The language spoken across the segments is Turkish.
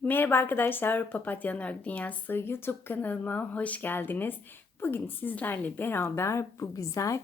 Merhaba arkadaşlar, Papatyanın Örgü Dünyası YouTube kanalıma hoş geldiniz. Bugün sizlerle beraber bu güzel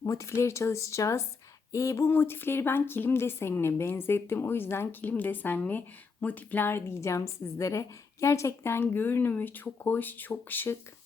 motifleri çalışacağız. Ee, bu motifleri ben kilim desenine benzettim. O yüzden kilim desenli motifler diyeceğim sizlere. Gerçekten görünümü çok hoş, çok şık.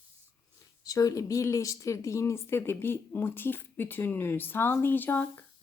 Şöyle birleştirdiğinizde de bir motif bütünlüğü sağlayacak.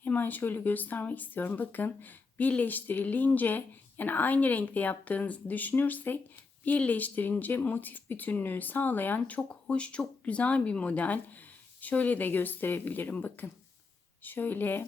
Hemen şöyle göstermek istiyorum. Bakın birleştirilince yani aynı renkte yaptığınızı düşünürsek birleştirince motif bütünlüğü sağlayan çok hoş, çok güzel bir model. Şöyle de gösterebilirim bakın. Şöyle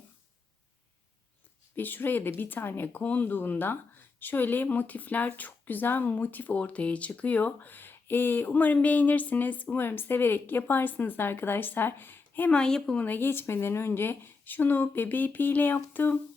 ve şuraya da bir tane konduğunda şöyle motifler çok güzel motif ortaya çıkıyor. Ee, umarım beğenirsiniz. Umarım severek yaparsınız arkadaşlar. Hemen yapımına geçmeden önce şunu bebe ipiyle yaptım.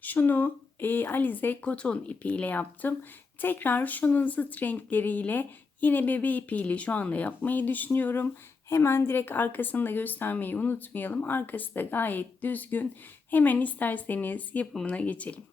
Şunu e, Alize koton ipiyle yaptım. Tekrar şunun zıt renkleriyle yine bebe ipiyle şu anda yapmayı düşünüyorum. Hemen direkt arkasını da göstermeyi unutmayalım. Arkası da gayet düzgün. Hemen isterseniz yapımına geçelim.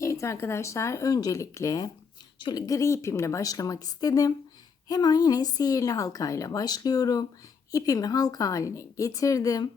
Evet arkadaşlar öncelikle şöyle gri ipimle başlamak istedim. Hemen yine sihirli halkayla başlıyorum. İpimi halka haline getirdim.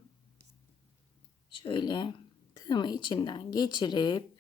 Şöyle tığımı içinden geçirip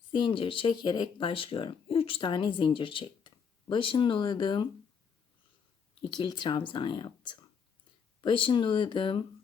zincir çekerek başlıyorum. 3 tane zincir çektim. Başını doladım. ikili trabzan yaptım. Başını doladım.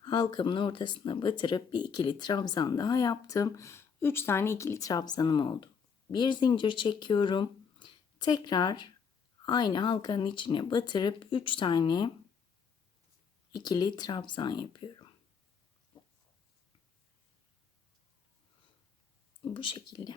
Halkamın ortasına batırıp bir ikili trabzan daha yaptım. 3 tane ikili trabzanım oldu. Bir zincir çekiyorum. Tekrar aynı halkanın içine batırıp 3 tane ikili trabzan yapıyorum. Bu şekilde.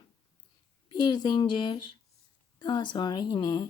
Bir zincir. Daha sonra yine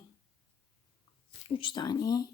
3 tane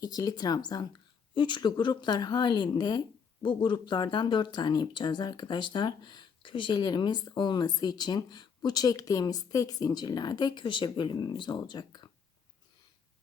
ikili trabzan. Üçlü gruplar halinde bu gruplardan 4 tane yapacağız arkadaşlar. Köşelerimiz olması için bu çektiğimiz tek zincirlerde köşe bölümümüz olacak.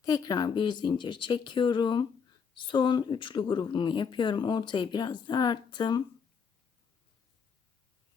Tekrar bir zincir çekiyorum. Son üçlü grubumu yapıyorum. Ortayı biraz daralttım.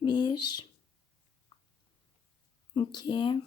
Bir, 2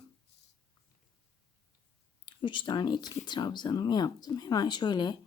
3 tane ikili trabzanımı yaptım. Hemen şöyle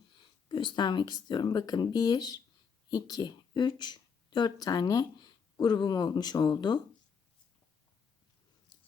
göstermek istiyorum. Bakın 1 2 3 4 tane grubum olmuş oldu.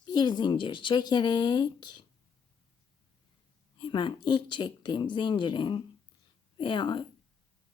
Bir zincir çekerek hemen ilk çektiğim zincirin veya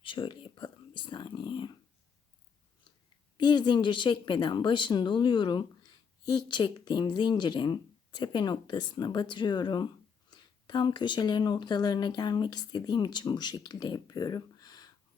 şöyle yapalım bir saniye. Bir zincir çekmeden başını doluyorum ilk çektiğim zincirin tepe noktasına batırıyorum. Tam köşelerin ortalarına gelmek istediğim için bu şekilde yapıyorum.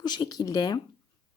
Bu şekilde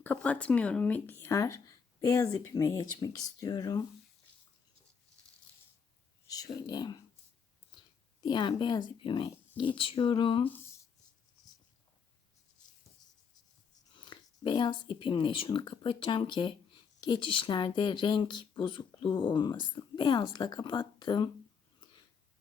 kapatmıyorum ve diğer beyaz ipime geçmek istiyorum. Şöyle diğer beyaz ipime geçiyorum. Beyaz ipimle şunu kapatacağım ki geçişlerde renk bozukluğu olmasın. Beyazla kapattım.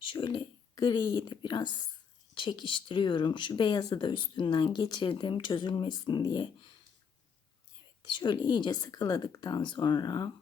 Şöyle griyi de biraz çekiştiriyorum. Şu beyazı da üstünden geçirdim çözülmesin diye. Evet şöyle iyice sıkıladıktan sonra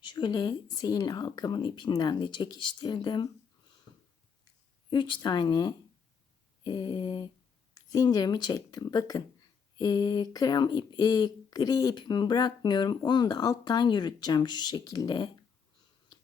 şöyle sihirli halkamın ipinden de çekiştirdim. 3 tane e, zincirimi çektim. Bakın e, krem ip, e, gri ipimi bırakmıyorum. Onu da alttan yürüteceğim şu şekilde.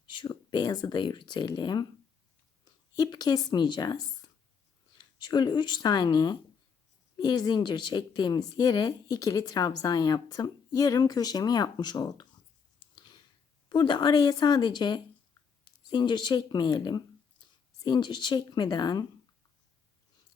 Şu beyazı da yürütelim. İp kesmeyeceğiz. Şöyle 3 tane bir zincir çektiğimiz yere ikili trabzan yaptım. Yarım köşemi yapmış oldum. Burada araya sadece zincir çekmeyelim. Zincir çekmeden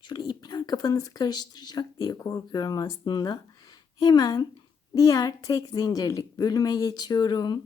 Şöyle ipler kafanızı karıştıracak diye korkuyorum aslında. Hemen diğer tek zincirlik bölüme geçiyorum.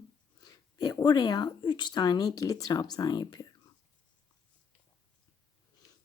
Ve oraya 3 tane ikili trabzan yapıyorum.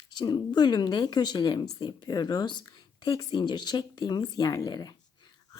Şimdi bu bölümde köşelerimizi yapıyoruz. Tek zincir çektiğimiz yerlere.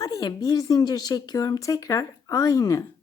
Araya bir zincir çekiyorum. Tekrar aynı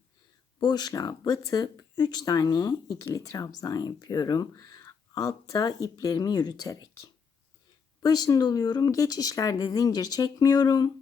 boşluğa batıp 3 tane ikili trabzan yapıyorum. Altta iplerimi yürüterek. Başını doluyorum. Geçişlerde zincir çekmiyorum.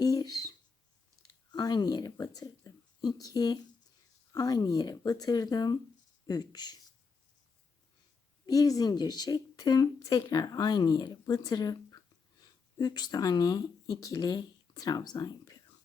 Bir. aynı yere batırdım. 2 aynı yere batırdım. 3 bir zincir çektim. Tekrar aynı yere batırıp 3 tane ikili trabzan yapıyorum.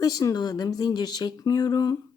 Başını doladım. Zincir çekmiyorum.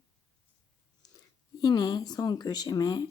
Yine son köşeme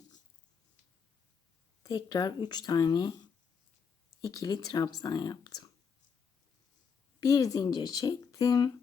tekrar 3 tane ikili trabzan yaptım. Bir zincir çektim.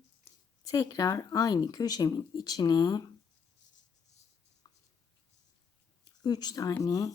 Tekrar aynı köşemin içine 3 tane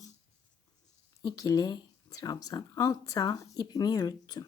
ikili trabzan. Altta ipimi yürüttüm.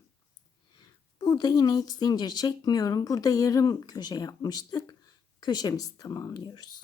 Burada yine hiç zincir çekmiyorum. Burada yarım köşe yapmıştık. Köşemizi tamamlıyoruz.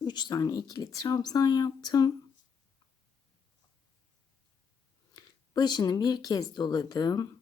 3 tane ikili trabzan yaptım. Başını bir kez doladım.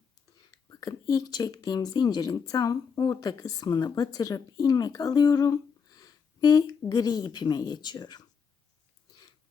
Bakın ilk çektiğim zincirin tam orta kısmına batırıp ilmek alıyorum ve gri ipime geçiyorum.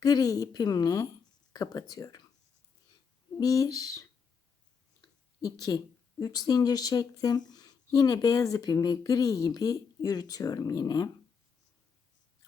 Gri ipimle kapatıyorum. 1 2 3 zincir çektim. Yine beyaz ipimi gri gibi yürütüyorum yine.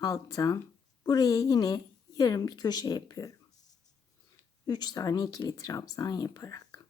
Alttan buraya yine yarım bir köşe yapıyorum. 3 tane ikili trabzan yaparak.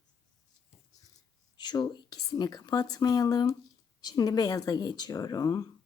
Şu ikisini kapatmayalım. Şimdi beyaza geçiyorum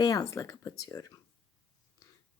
beyazla kapatıyorum.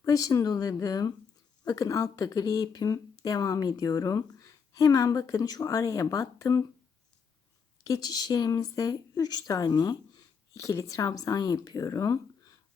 Başını doladım. Bakın altta gri ipim devam ediyorum. Hemen bakın şu araya battım. Geçiş yerimizde 3 tane ikili trabzan yapıyorum.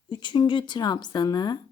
Üçüncü trabzanı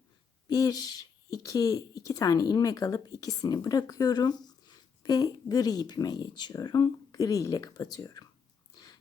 bir iki iki tane ilmek alıp ikisini bırakıyorum ve gri ipime geçiyorum. Gri ile kapatıyorum.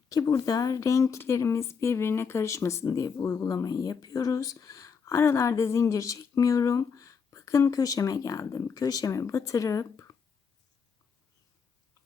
Ki burada renklerimiz birbirine karışmasın diye bu uygulamayı yapıyoruz. Aralarda zincir çekmiyorum. Bakın köşeme geldim. Köşeme batırıp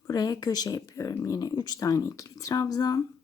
buraya köşe yapıyorum. Yine 3 tane ikili trabzan.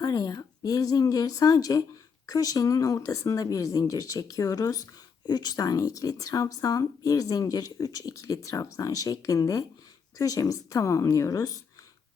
Araya bir zincir sadece köşenin ortasında bir zincir çekiyoruz. 3 tane ikili trabzan, bir zincir, 3 ikili trabzan şeklinde köşemizi tamamlıyoruz.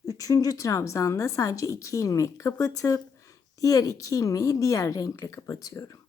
Üçüncü trabzanda sadece iki ilmek kapatıp diğer iki ilmeği diğer renkle kapatıyorum.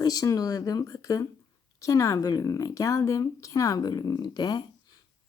Başını doladım. Bakın kenar bölümüme geldim. Kenar bölümümü de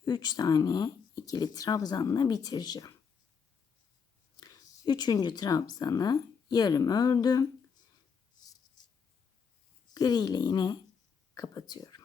3 tane ikili trabzanla bitireceğim. Üçüncü trabzanı yarım ördüm. Gri ile yine kapatıyorum.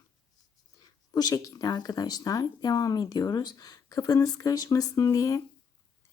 Bu şekilde arkadaşlar devam ediyoruz. Kafanız karışmasın diye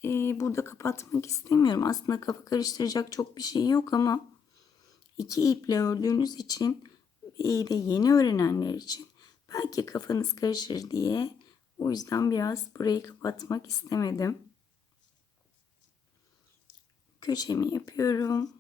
e, burada kapatmak istemiyorum. Aslında kafa karıştıracak çok bir şey yok ama iki iple ördüğünüz için ve yeni öğrenenler için belki kafanız karışır diye o yüzden biraz burayı kapatmak istemedim. Köşemi yapıyorum.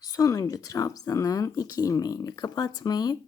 Sonuncu trabzanın iki ilmeğini kapatmayıp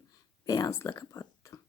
beyazla kapattım.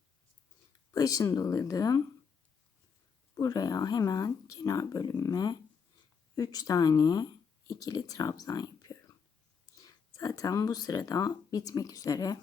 Başını doladım. Buraya hemen kenar bölümüme 3 tane ikili trabzan yapıyorum. Zaten bu sırada bitmek üzere.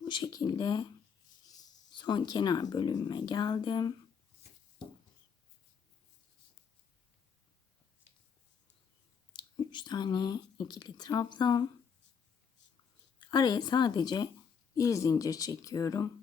Bu şekilde son kenar bölümüme geldim. Üç tane ikili trabzan Araya sadece bir zincir çekiyorum.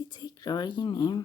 Ve tekrar yine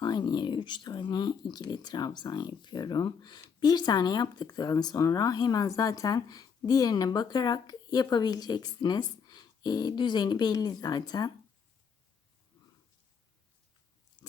aynı yere 3 tane ikili trabzan yapıyorum. Bir tane yaptıktan sonra hemen zaten diğerine bakarak yapabileceksiniz. E, düzeni belli zaten.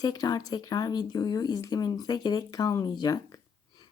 Tekrar tekrar videoyu izlemenize gerek kalmayacak.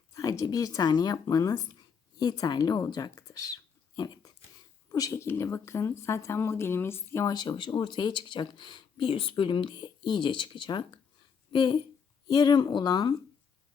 Sadece bir tane yapmanız yeterli olacaktır. Evet. Bu şekilde bakın zaten modelimiz yavaş yavaş ortaya çıkacak. Bir üst bölümde iyice çıkacak. Ve yarım olan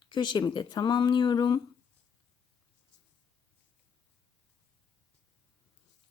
köşemi de tamamlıyorum.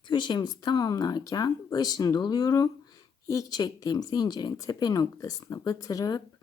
Köşemizi tamamlarken başını doluyorum. İlk çektiğim zincirin tepe noktasına batırıp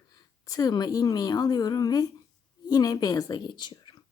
tığımı ilmeği alıyorum ve yine beyaza geçiyorum.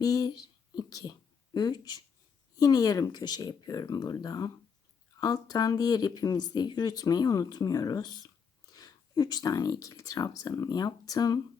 1, 2, 3. Yine yarım köşe yapıyorum burada. Alttan diğer ipimizi yürütmeyi unutmuyoruz. 3 tane ikili trabzanımı yaptım.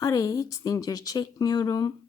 Araya hiç zincir çekmiyorum.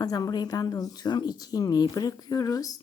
Bazen burayı ben de unutuyorum. 2 ilmeği bırakıyoruz.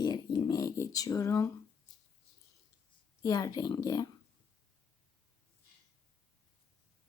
Diğer ilmeğe geçiyorum. Diğer renge.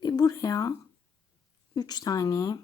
Ve buraya 3 tane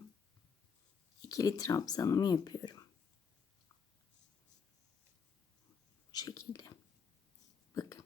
ikili trabzanımı yapıyorum. Bu şekilde. Bakın.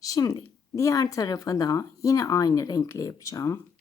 Şimdi diğer tarafa da yine aynı renkle yapacağım.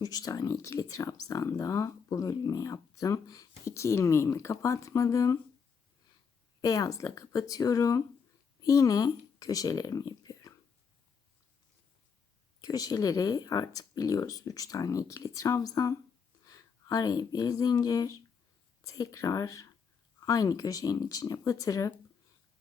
Üç tane ikili trabzanda bu bölüme yaptım. İki ilmeğimi kapatmadım. Beyazla kapatıyorum. Ve yine köşelerimi yapıyorum. Köşeleri artık biliyoruz. Üç tane ikili trabzan. Araya bir zincir. Tekrar aynı köşenin içine batırıp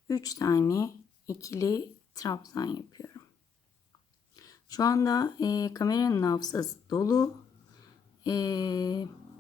3 tane ikili trabzan yapıyorum. Şu anda e, kameranın hafızası dolu. E,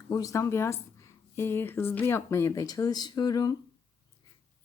o yüzden biraz e, hızlı yapmaya da çalışıyorum.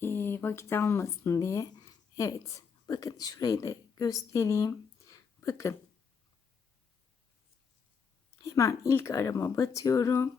E, vakit almasın diye. Evet. Bakın şurayı da göstereyim. Bakın. Hemen ilk arama batıyorum.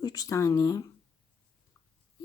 Üç tane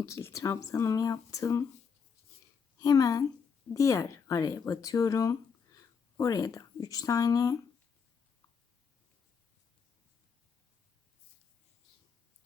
ikili trabzanımı yaptım. Hemen diğer araya batıyorum. Oraya da üç tane.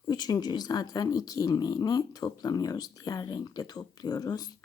Üçüncüyü zaten iki ilmeğini toplamıyoruz. Diğer renkle topluyoruz.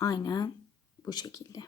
Aynen bu şekilde.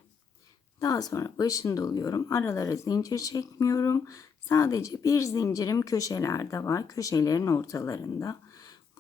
Daha sonra başını doluyorum. Aralara zincir çekmiyorum. Sadece bir zincirim köşelerde var. Köşelerin ortalarında.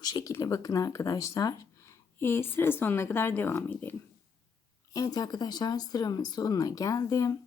Bu şekilde bakın arkadaşlar. Ee, sıra sonuna kadar devam edelim. Evet arkadaşlar sıramın sonuna geldim.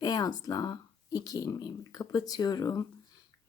Beyazla iki ilmeğimi kapatıyorum.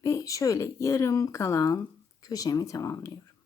Ve şöyle yarım kalan köşemi tamamlıyorum.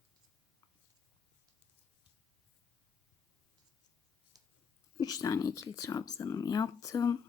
Üç tane ikili trabzanımı yaptım.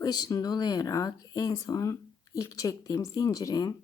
Başını dolayarak en son ilk çektiğim zincirin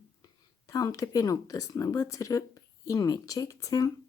tam tepe noktasına batırıp ilmek çektim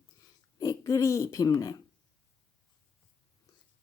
ve gri ipimle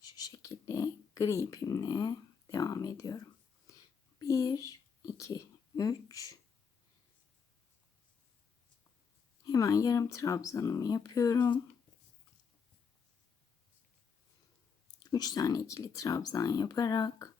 şu şekilde gri ipimle devam ediyorum. 1 2 3 Hemen yarım trabzanımı yapıyorum. 3 tane ikili trabzan yaparak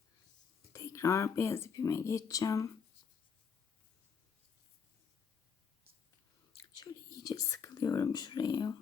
tekrar beyaz ipime geçeceğim. Şöyle iyice sıkılıyorum şuraya.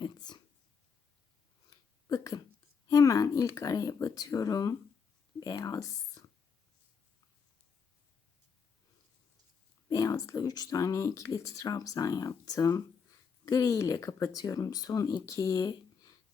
Evet. Bakın hemen ilk araya batıyorum. Beyaz. Beyazla 3 tane ikili trabzan yaptım. Gri ile kapatıyorum son ikiyi.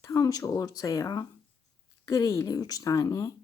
Tam şu ortaya gri ile 3 tane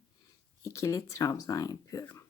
ikili trabzan yapıyorum.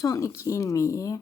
Son iki ilmeği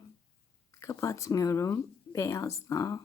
kapatmıyorum. Beyazla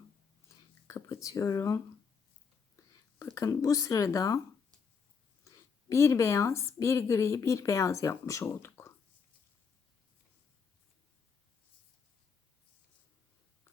kapatıyorum. Bakın bu sırada bir beyaz, bir gri, bir beyaz yapmış olduk.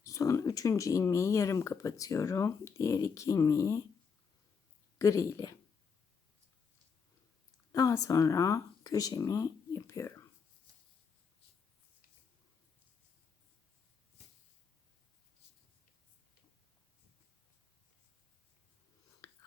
Son üçüncü ilmeği yarım kapatıyorum. Diğer iki ilmeği gri ile. Daha sonra köşemi yapıyorum.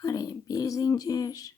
Araya bir zincir.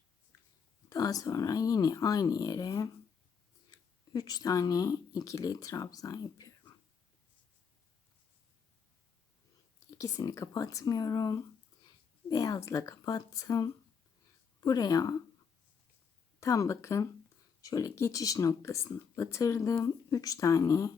Daha sonra yine aynı yere 3 tane ikili trabzan yapıyorum. İkisini kapatmıyorum. Beyazla kapattım. Buraya tam bakın şöyle geçiş noktasını batırdım. 3 tane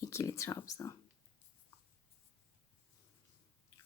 ikili trabzan.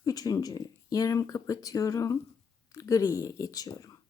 Üçüncü yarım kapatıyorum. Griye geçiyorum.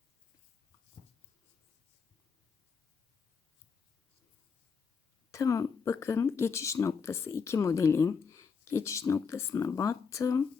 Tamam bakın geçiş noktası iki modelin geçiş noktasına battım.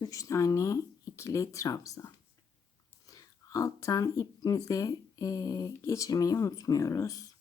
3 tane ikili trabzan. Alttan ipimizi e, geçirmeyi unutmuyoruz.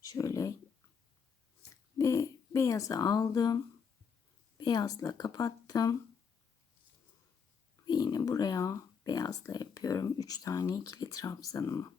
Şöyle ve beyazı aldım. Beyazla kapattım. Ve yine buraya beyazla yapıyorum. 3 tane ikili trabzanımı.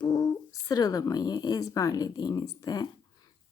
Bu sıralamayı ezberlediğinizde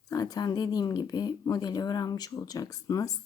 zaten dediğim gibi modeli öğrenmiş olacaksınız.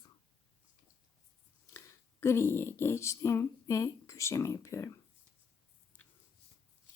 Griye geçtim ve köşeme yapıyorum.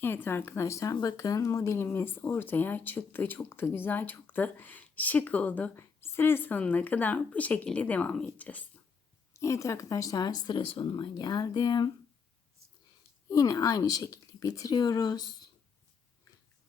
Evet arkadaşlar bakın modelimiz ortaya çıktı. Çok da güzel, çok da şık oldu. Sıra sonuna kadar bu şekilde devam edeceğiz. Evet arkadaşlar sıra sonuma geldim. Yine aynı şekilde bitiriyoruz.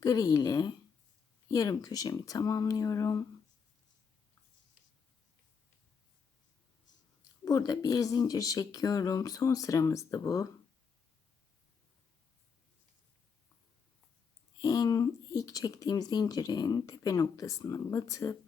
Gri ile yarım köşemi tamamlıyorum. Burada bir zincir çekiyorum. Son sıramızda bu. En ilk çektiğim zincirin tepe noktasına batıp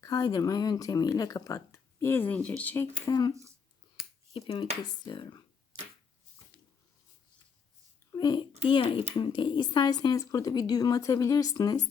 kaydırma yöntemiyle kapattım. Bir zincir çektim. İpimi kesiyorum. Ve diğer ipimi de isterseniz burada bir düğüm atabilirsiniz.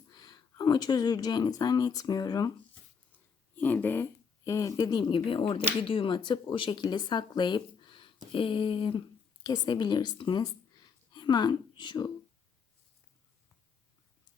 Ama çözüleceğini zannetmiyorum. Yine de e, dediğim gibi orada bir düğüm atıp o şekilde saklayıp e, kesebilirsiniz. Hemen şu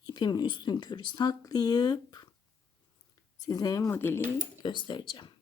ipimi üstün körü saklayıp size modeli göstereceğim.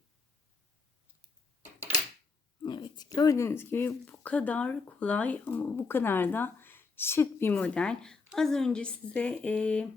Evet gördüğünüz gibi bu kadar kolay ama bu kadar da şık bir model. Az önce size e,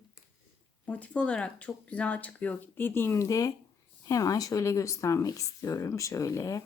motif olarak çok güzel çıkıyor dediğimde hemen şöyle göstermek istiyorum. Şöyle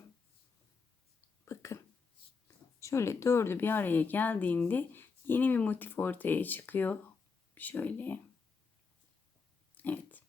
bakın şöyle dördü bir araya geldiğinde yeni bir motif ortaya çıkıyor. Şöyle evet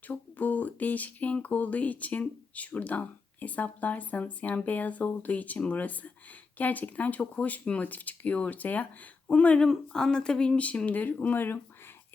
çok bu değişik renk olduğu için şuradan hesaplarsanız yani beyaz olduğu için burası gerçekten çok hoş bir motif çıkıyor ortaya. Umarım anlatabilmişimdir. Umarım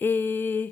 ee,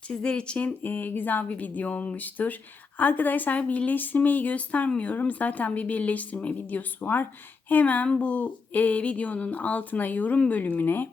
sizler için e, güzel bir video olmuştur. Arkadaşlar birleştirmeyi göstermiyorum. Zaten bir birleştirme videosu var. Hemen bu e, videonun altına yorum bölümüne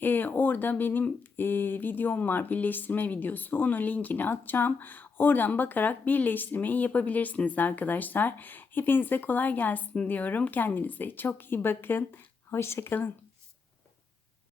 e, orada benim e, videom var birleştirme videosu. Onun linkini atacağım. Oradan bakarak birleştirmeyi yapabilirsiniz arkadaşlar. Hepinize kolay gelsin diyorum. Kendinize çok iyi bakın. Hoşçakalın.